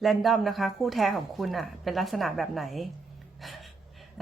แรนดอมนะคะ คู่แท้ของคุณอะ เป็นลักษณะแบบไหน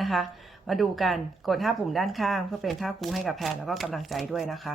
นะคะ มาดูกันกด 5 ปุ่มด้านข้าง เพื่อเป็นท่าครูให้กับแพนแล้วก็กำลังใจด้วยนะคะ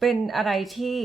เป็นอะไรที่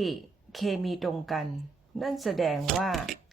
เคมีตรงกัน นั่นแสดงว่า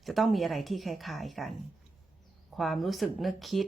จะต้องมีอะไรที่คล้ายๆกัน ความรู้สึกนึกคิด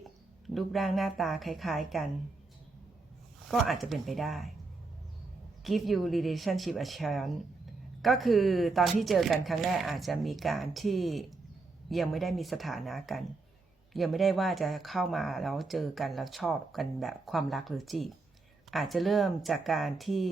รูปร่างหน้าตาคล้ายๆกัน ก็อาจจะเป็นไปได้ give you relationship assurance ก็คือตอนที่เจอกันครั้งแรกอาจจะมีการที่ยังไม่ได้มีสถานะกัน ยังไม่ได้ว่าจะเข้ามาแล้วเจอกันแล้วชอบกันแบบความรักหรือจีบอาจจะเริ่มจากการที่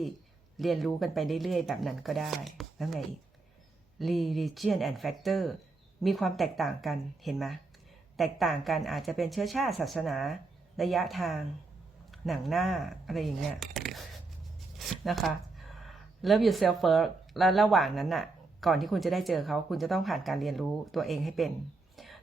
เรียนรู้กันไปเรื่อยๆ แบบนั้นก็ได้แล้วไงอีก religion and factor มีความแตกต่างกันเห็นไหมแตกต่างกันอาจจะเป็นเชื้อชาติศาสนา ระยะทาง หนังหน้า อะไรอย่างเงี้ยนะคะ love yourself first แล้วระหว่างนั้นน่ะก่อนที่คุณจะได้เจอเขาคุณจะต้องผ่านการเรียนรู้ตัวเองให้เป็น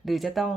หรือจะต้อง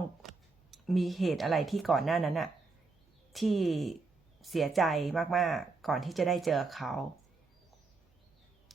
มีเหตุอะไรที่ก่อนหน้านั้นน่ะที่เสียใจมากๆ ก่อนที่จะได้เจอเขา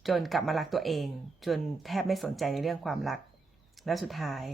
จนกลับมารักตัวเอง จนแทบไม่สนใจในเรื่องความรัก และสุดท้าย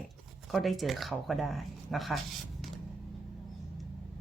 ก็ได้เจอเขาก็ได้นะคะ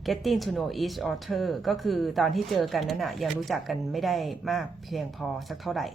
getting to know each other ก็คือตอนที่เจอกันนั้นอะยังรู้จักกันไม่ได้มากเพียงพอสักเท่าไหร่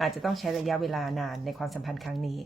อาจจะต้องใช้ระยะเวลานานในความสัมพันธ์ครั้งนี้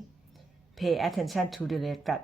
pay attention to the red flag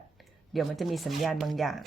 เดี๋ยวมันจะมีสัญญาณบางอย่าง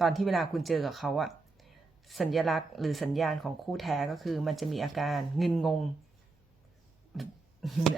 ตอนที่เวลาคุณเจอกับเขาอะสัญลักษณ์หรือสัญญาณของคู่แท้ก็คือมันจะมีอาการเงินงง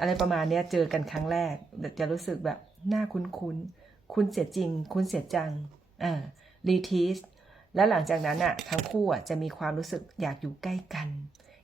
อะไรประมาณเนี้ยเจอกันครั้งแรก จะรู้สึกแบบหน้าคุ้นคุ้นคุณเสียจริง คุณเสียจังอ่ารีทีสแล้วหลังจากนั้นอะทั้งคู่อะจะมีความรู้สึกอยากอยู่ใกล้กัน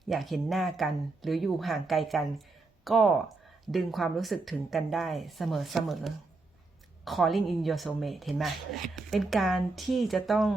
อยากเห็นหน้ากัน หรืออยู่ห่างไกลกัน ก็ดึงความรู้สึกถึงกันได้เสมอเสมอ calling in your soulmate เห็นไหมเป็นการที่จะต้อง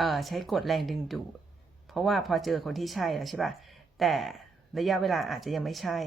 ออใช้กฎแรงดึงดูดเพราะว่าพอเจอคนที่ใช่แล้วใช่ป่ะ แต่ระยะเวลาอาจจะยังไม่ใช่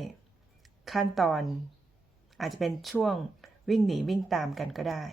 ขั้นตอนอาจจะเป็นช่วงวิ่งหนีวิ่งตามกันก็ได้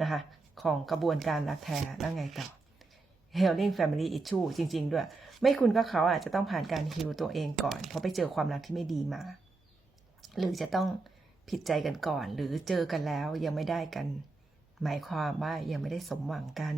นะคะ ของกระบวนการรักแท้แล้วไงต่อ healing family issue จริง ๆ ด้วย ไม่คุณก็เขาอาจจะต้องผ่านการฮิวตัวเองก่อน เพราะไปเจอความรักที่ไม่ดีมา หรือจะต้องผิดใจกันก่อน หรือเจอกันแล้วยังไม่ได้กัน หมายความว่ายังไม่ได้สมหวังกัน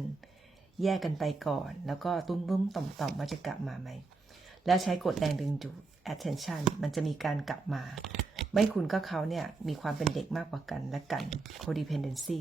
แยกกันไปก่อน แล้วก็ตุ้มตุ้มต่อมต่อมว่าจะกลับมาไหมแล้วใช้กดแรงดึงดูด attention มันจะมีการกลับมา ไม่คุณก็เขาเนี่ยมีความเป็นเด็กมากกว่ากันและกัน codependency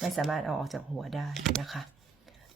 ไม่สามารถเอาออกจากหัวได้นะคะ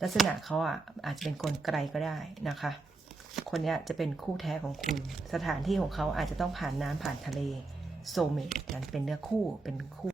ลักษณะเขาอะอาจจะเป็นคนไกลก็ได้นะคะ คนเนี้ยจะเป็นคู่แท้ของคุณ สถานที่ของเขาอาจจะต้องผ่านน้ำผ่านทะเล โซเมตกันเป็นเนื้อคู่เป็นคู่